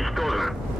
уничтожен.